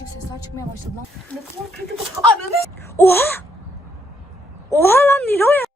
değişik sesler çıkmaya başladı lan. Ne kadar kötü bu. Oha. Oha lan Nilo'ya.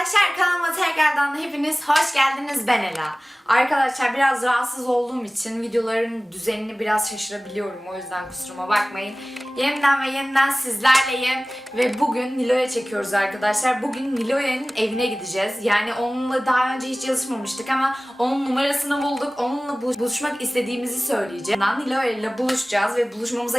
Arkadaşlar. Kanalıma tekrardan hepiniz hoş geldiniz. Ben Ela. Arkadaşlar biraz rahatsız olduğum için videoların düzenini biraz şaşırabiliyorum. O yüzden kusuruma bakmayın. Yeniden ve yeniden sizlerleyim. Ve bugün Nilo'ya çekiyoruz arkadaşlar. Bugün Nilo'ya'nın evine gideceğiz. Yani onunla daha önce hiç yazışmamıştık ama onun numarasını bulduk. Onunla buluş- buluşmak istediğimizi söyleyeceğim. Nilo'ya ile buluşacağız ve buluşmamıza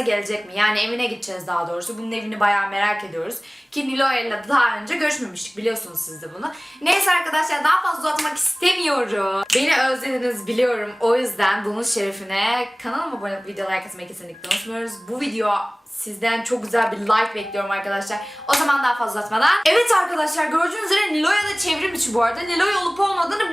gelecek mi? Yani evine gideceğiz daha doğrusu. Bunun evini bayağı merak ediyoruz. Ki Nilo'ya ile daha önce görüşmemiştik biliyorsunuz siz de bunu. Neyse arkadaşlar daha fazla uzatmak istemiyorum. Beni özlediniz biliyorum. O yüzden bunun şerefine kanalıma abone olup video like kesinlikle unutmuyoruz. Bu video sizden çok güzel bir like bekliyorum arkadaşlar. O zaman daha fazla uzatmadan. Evet arkadaşlar gördüğünüz üzere Niloya'da çevrim içi bu arada. Niloya olup olmadığını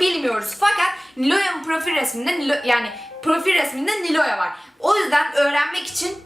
bilmiyoruz. Fakat Niloya'nın profil resminde Nilo, yani profil resminde Niloya var. O yüzden öğrenmek için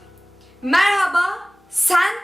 merhaba sen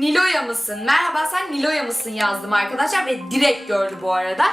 Niloya mısın? Merhaba sen Niloya mısın yazdım arkadaşlar ve direkt gördü bu arada.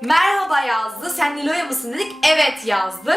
Merhaba yazdı. Sen Niloya mısın dedik. Evet yazdı.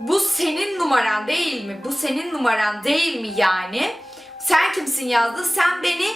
Bu senin numaran değil mi? Bu senin numaran değil mi yani? Sen kimsin yazdı. Sen beni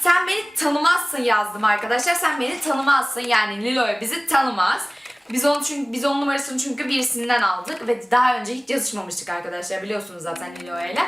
sen beni tanımazsın yazdım arkadaşlar. Sen beni tanımazsın yani Niloya bizi tanımaz. Biz onu çünkü biz onun numarasını çünkü birisinden aldık ve daha önce hiç yazışmamıştık arkadaşlar biliyorsunuz zaten Niloya ile.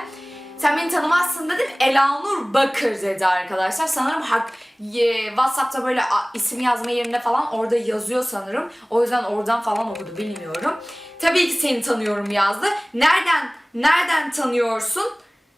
Sen beni tanımazsın dedim. Elanur Bakır dedi arkadaşlar. Sanırım hak ye- WhatsApp'ta böyle a- isim yazma yerinde falan orada yazıyor sanırım. O yüzden oradan falan okudu bilmiyorum. Tabii ki seni tanıyorum yazdı. Nereden nereden tanıyorsun?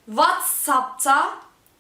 WhatsApp'ta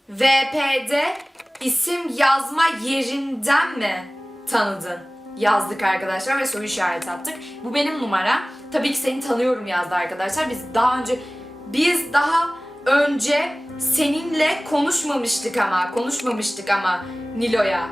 VP'de isim yazma yerinden mi tanıdın? Yazdık arkadaşlar ve soru işareti attık. Bu benim numaram. Tabii ki seni tanıyorum yazdı arkadaşlar. Biz daha önce biz daha önce seninle konuşmamıştık ama konuşmamıştık ama Nilo'ya.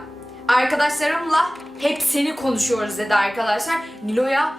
Arkadaşlarımla hep seni konuşuyoruz dedi arkadaşlar. Nilo'ya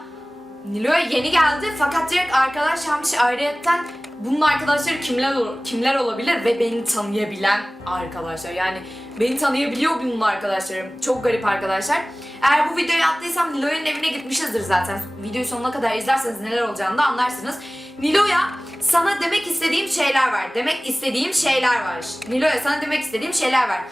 Nilo'ya yeni geldi fakat direkt arkadaş almış ayrıyetten bunun arkadaşları kimler kimler olabilir ve beni tanıyabilen arkadaşlar. Yani beni tanıyabiliyor bunun arkadaşlarım. Çok garip arkadaşlar. Eğer bu videoyu attıysam Nilo'nun evine gitmişizdir zaten. Videoyu sonuna kadar izlerseniz neler olacağını da anlarsınız. Nilo'ya sana demek istediğim şeyler var. Demek istediğim şeyler var. Nilo'ya sana demek istediğim şeyler var.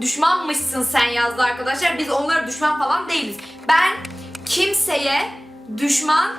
Düşmanmışsın sen yazdı arkadaşlar. Biz onlara düşman falan değiliz. Ben kimseye düşman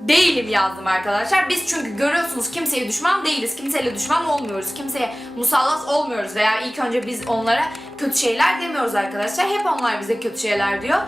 değilim yazdım arkadaşlar. Biz çünkü görüyorsunuz kimseye düşman değiliz. Kimseyle düşman olmuyoruz. Kimseye musallat olmuyoruz veya ilk önce biz onlara kötü şeyler demiyoruz arkadaşlar. Hep onlar bize kötü şeyler diyor.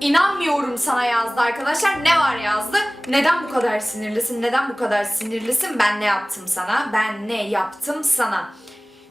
İnanmıyorum sana yazdı arkadaşlar. Ne var yazdı? Neden bu kadar sinirlisin? Neden bu kadar sinirlisin? Ben ne yaptım sana? Ben ne yaptım sana?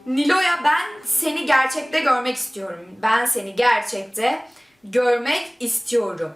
Nilo'ya ben seni gerçekte görmek istiyorum. Ben seni gerçekte görmek istiyorum.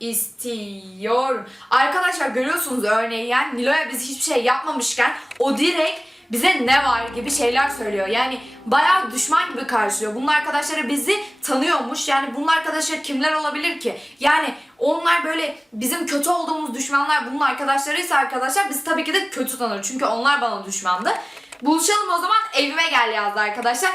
İstiyorum. Arkadaşlar görüyorsunuz örneği yani Nilo'ya biz hiçbir şey yapmamışken o direkt bize ne var gibi şeyler söylüyor. Yani bayağı düşman gibi karşılıyor. Bunun arkadaşları bizi tanıyormuş. Yani bunun arkadaşları kimler olabilir ki? Yani onlar böyle bizim kötü olduğumuz düşmanlar bunun arkadaşlarıysa arkadaşlar biz tabii ki de kötü tanır. Çünkü onlar bana düşmandı. Buluşalım o zaman evime gel yazdı arkadaşlar.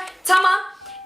Tamam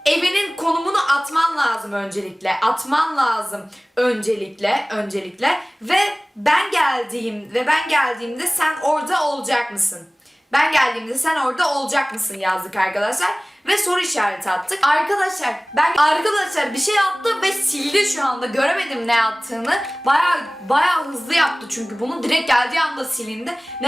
evinin konumunu atman lazım öncelikle. Atman lazım öncelikle, öncelikle ve ben geldiğim ve ben geldiğimde sen orada olacak mısın? Ben geldiğimde sen orada olacak mısın yazdık arkadaşlar ve soru işareti attık. Arkadaşlar ben arkadaşlar bir şey attı ve sildi şu anda. Göremedim ne attığını. Baya baya hızlı yaptı çünkü bunu direkt geldiği anda silindi. Ne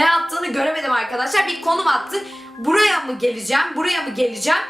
yaptığını göremedim arkadaşlar. Bir konum attı. Buraya mı geleceğim? Buraya mı geleceğim?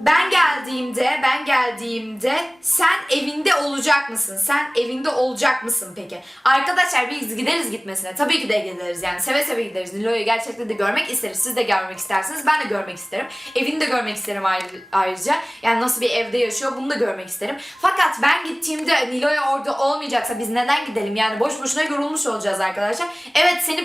Ben geldiğimde, ben geldiğimde sen evinde olacak mısın? Sen evinde olacak mısın peki? Arkadaşlar biz gideriz gitmesine. Tabii ki de gideriz yani. Seve seve gideriz. Nilo'yu gerçekten de görmek isteriz. Siz de görmek istersiniz. Ben de görmek isterim. Evini de görmek isterim ayrı- ayrıca. Yani nasıl bir evde yaşıyor bunu da görmek isterim. Fakat ben gittiğimde Nilo'ya orada olmayacaksa biz neden gidelim? Yani boş boşuna yorulmuş olacağız arkadaşlar. Evet seni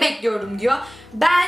bekliyorum diyor. Ben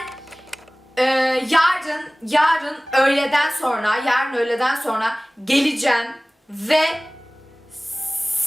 ee, yarın, yarın öğleden sonra, yarın öğleden sonra geleceğim ve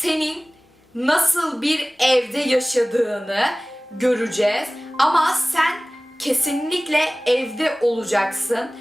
senin nasıl bir evde yaşadığını göreceğiz. Ama sen kesinlikle evde olacaksın.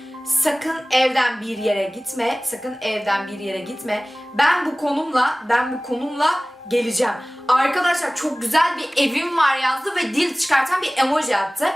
Sakın evden bir yere gitme. Sakın evden bir yere gitme. Ben bu konumla, ben bu konumla geleceğim. Arkadaşlar çok güzel bir evim var yazdı ve dil çıkartan bir emoji attı.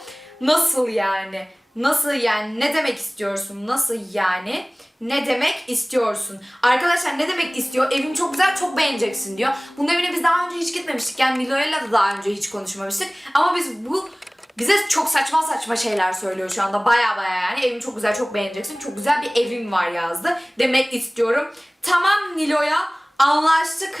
Nasıl yani? Nasıl yani? Ne demek istiyorsun? Nasıl yani? Ne demek istiyorsun? Arkadaşlar ne demek istiyor? Evim çok güzel, çok beğeneceksin diyor. Bunun evine biz daha önce hiç gitmemiştik. Yani Nilo'yla da daha önce hiç konuşmamıştık. Ama biz bu bize çok saçma saçma şeyler söylüyor şu anda. Baya baya yani evim çok güzel, çok beğeneceksin. Çok güzel bir evim var yazdı. Demek istiyorum. Tamam Nilo'ya anlaştık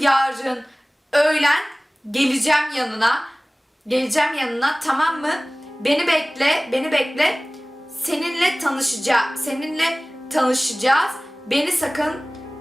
yarın öğlen geleceğim yanına. Geleceğim yanına tamam mı? Beni bekle, beni bekle. Seninle tanışacağım. Seninle tanışacağız. Beni sakın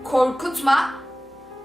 korkutma.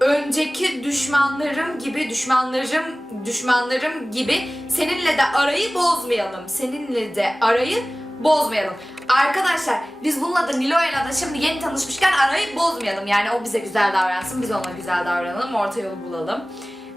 Önceki düşmanlarım gibi, düşmanlarım, düşmanlarım gibi seninle de arayı bozmayalım. Seninle de arayı bozmayalım. Arkadaşlar biz bununla da Nilo'yla da şimdi yeni tanışmışken arayı bozmayalım. Yani o bize güzel davransın, biz ona güzel davranalım, orta yolu bulalım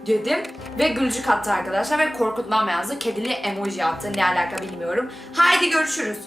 dedim. Ve gülücük attı arkadaşlar ve korkutmam yazdı. Kedili emoji attı. Ne alaka bilmiyorum. Haydi görüşürüz.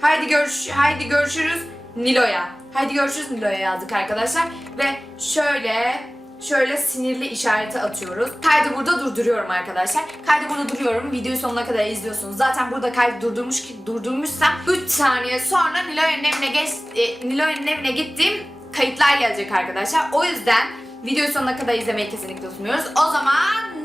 Haydi görüş haydi görüşürüz Nilo'ya. Haydi görüşürüz Nilo'ya yazdık arkadaşlar. Ve şöyle şöyle sinirli işareti atıyoruz. Kaydı burada durduruyorum arkadaşlar. Kaydı burada duruyorum. Videoyu sonuna kadar izliyorsunuz. Zaten burada kaydı durdurmuş ki durdurmuşsam 3 saniye sonra Nilo'nun evine geç e, Nilo'nun evine gittiğim kayıtlar gelecek arkadaşlar. O yüzden videoyu sonuna kadar izlemeyi kesinlikle unutmuyoruz. O zaman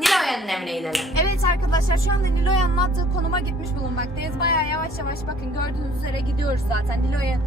Nilo'nun evine gidelim. Evet arkadaşlar şu anda Nilo'ya anlattığı konuma gitmiş bulunmaktayız. Bayağı yavaş yavaş bakın gördüğünüz üzere gidiyoruz zaten. Nilo'ya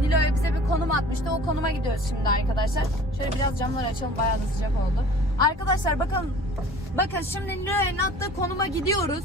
Nilo'ya bize bir konum atmıştı. O konuma gidiyoruz şimdi arkadaşlar. Şöyle biraz camları açalım. Bayağı sıcak oldu. Arkadaşlar bakın bakın şimdi Nilo'ya attığı konuma gidiyoruz.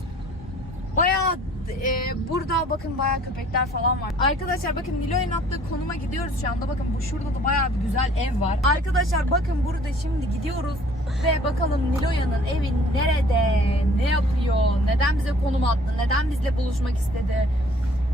Bayağı e, burada bakın bayağı köpekler falan var. Arkadaşlar bakın Nilo'nun attığı konuma gidiyoruz şu anda. Bakın bu şurada da bayağı bir güzel ev var. Arkadaşlar bakın burada şimdi gidiyoruz ve bakalım Nilo'yanın evi nerede? Ne yapıyor? Neden bize konum attı? Neden bizle buluşmak istedi?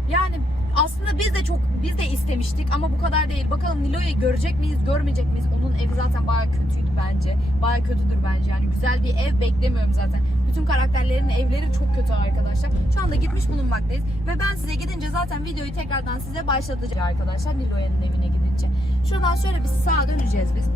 Yani aslında biz de çok biz de istemiştik ama bu kadar değil. Bakalım Nilo'yu görecek miyiz, görmeyecek miyiz? Onun evi zaten bayağı kötüydü bence. Bayağı kötüdür bence. Yani güzel bir ev beklemiyorum zaten. Bütün karakterlerin evleri çok kötü arkadaşlar. Şu anda gitmiş bulunmaktayız ve ben size gidince zaten videoyu tekrardan size başlatacağım arkadaşlar Nilo'yanın evine gidince. Şuradan şöyle bir sağa döneceğiz biz.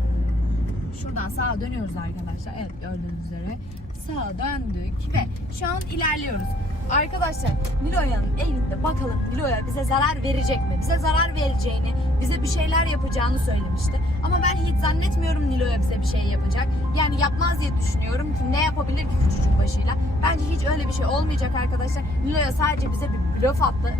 Şuradan sağa dönüyoruz arkadaşlar. Evet gördüğünüz üzere. Sağa döndük ve şu an ilerliyoruz. Arkadaşlar Nilo'yanın evinde bakalım Nilo'ya bize zarar verecek mi? Bize zarar vereceğini, bize bir şeyler yapacağını söylemişti. Ama ben hiç zannetmiyorum Nilo'ya bize bir şey yapacak. Yani yapmaz diye düşünüyorum ki ne yapabilir ki küçücük başıyla? Bence hiç öyle bir şey olmayacak arkadaşlar. Nilo'ya sadece bize bir blöf attı.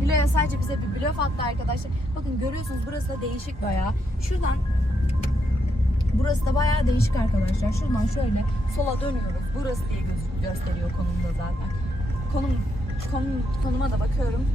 Nilo'ya sadece bize bir blöf attı arkadaşlar. Bakın görüyorsunuz burası da değişik bayağı. Şuradan Burası da bayağı değişik arkadaşlar. Şuradan şöyle sola dönüyoruz. Burası diye gösteriyor konumda zaten. Konum, konum konuma da bakıyorum.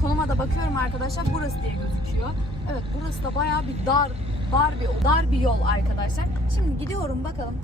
Konuma da bakıyorum arkadaşlar. Burası diye gözüküyor. Evet burası da bayağı bir dar dar bir dar bir yol arkadaşlar. Şimdi gidiyorum bakalım.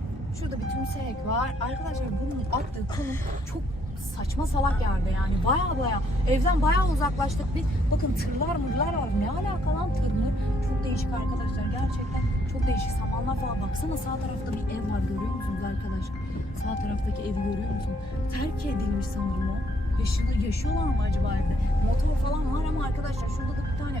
Şurada bir tümsek var. Arkadaşlar bunun attığı konum çok saçma salak yerde yani. Baya baya evden baya uzaklaştık biz. Bakın tırlar mırlar var. Ne alaka lan tır mır? Çok değişik arkadaşlar. Gerçekten çok değişik. Samanlar falan. Baksana sağ tarafta bir ev var. Görüyor musunuz arkadaşlar? Sağ taraftaki evi görüyor musun? Terk edilmiş sanırım o. Yaşıyor, yaşıyorlar mı acaba evde? Motor falan var ama arkadaşlar şurada da bir tane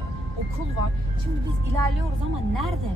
okul var. Şimdi biz ilerliyoruz ama nerede?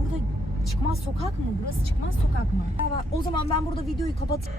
Burada çıkmaz sokak mı? Burası çıkmaz sokak mı? O zaman ben burada videoyu kapat.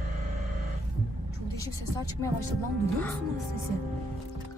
Değişik sesler çıkmaya başladı lan. Duyuyor musunuz sesi?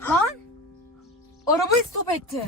Lan! Arabayı stop etti.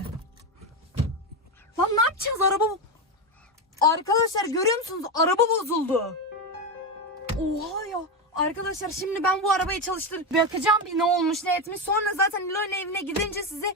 Lan ne yapacağız? Araba... Arkadaşlar görüyor musunuz? Araba bozuldu. Oha ya. Arkadaşlar şimdi ben bu arabayı çalıştır bakacağım bir ne olmuş ne etmiş. Sonra zaten Nilo'nun evine gidince size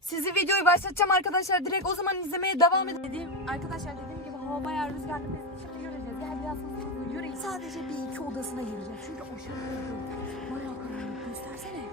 sizi videoyu başlatacağım arkadaşlar. Direkt o zaman izlemeye devam edin. Dediğim, arkadaşlar dediğim gibi hava bayağı rüzgarlı. Biz şimdi yürüyeceğiz. Gel biraz yürüyün. Sadece bir iki odasına gireceğiz. Çünkü aşırı korkuyorum. Bayağı karanlık. Göstersene.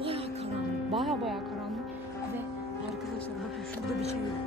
Bayağı karanlık. Bayağı bayağı karanlık. Ve arkadaşlar bakın şurada bir şey yok.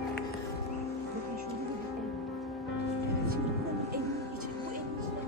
Bakın şurada da bir ev. Şimdi buranın evinin içi, bu evin içinde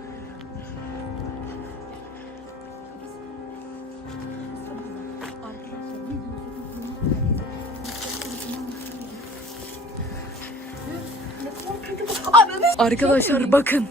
Arkadaşlar bakın.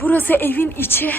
Burası evin içi.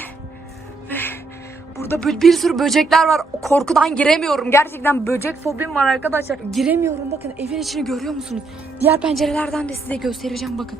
Burada böyle bir sürü böcekler var. Korkudan giremiyorum. Gerçekten böcek fobim var arkadaşlar. Giremiyorum bakın evin içini görüyor musunuz? Diğer pencerelerden de size göstereceğim bakın.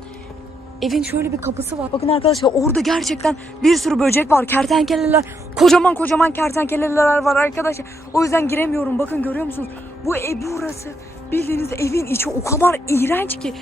evin şöyle bir kapısı var. Bakın arkadaşlar orada gerçekten bir sürü böcek var. Kertenkeleler, kocaman kocaman kertenkeleler var arkadaşlar. O yüzden giremiyorum. Bakın görüyor musunuz? Bu ev burası. Bildiğiniz evin içi o kadar iğrenç ki.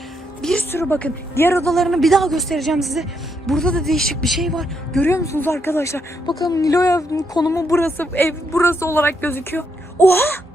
Bir sürü bakın. Diğer odalarını bir daha göstereceğim size. Burada da değişik bir şey var. Görüyor musunuz arkadaşlar? Bakalım Nilo'ya konumu burası. Ev burası olarak gözüküyor. Oha!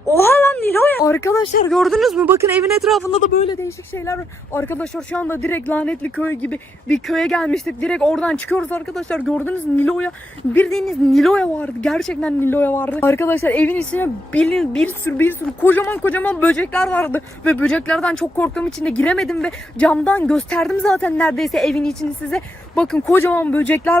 Oha lan Nilo'ya. Arkadaşlar gördünüz mü? Bakın evin etrafında da böyle değişik şeyler var. Arkadaşlar şu anda direkt lanetli köy gibi bir köye gelmiştik. Direkt oradan çıkıyoruz arkadaşlar. Gördünüz Nilo'ya. Bildiğiniz Nilo'ya vardı. Gerçekten Nilo'ya vardı. Arkadaşlar evin içine bir, bir sürü bir sürü kocaman kocaman böcekler vardı. Ve böceklerden çok korktuğum için de giremedim ve camdan gösterdim zaten neredeyse evin içini size. Bakın kocaman böcekler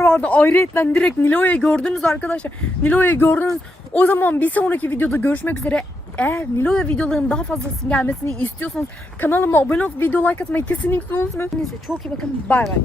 vardı. Ayrıyetten direkt Nilo'yu gördünüz arkadaşlar. Nilo'yu gördünüz. O zaman bir sonraki videoda görüşmek üzere. Eğer Nilo'ya videoların daha fazlasının gelmesini istiyorsanız kanalıma abone olup video like atmayı kesinlikle unutmayın. Neyse çok iyi bakın. Bay bay.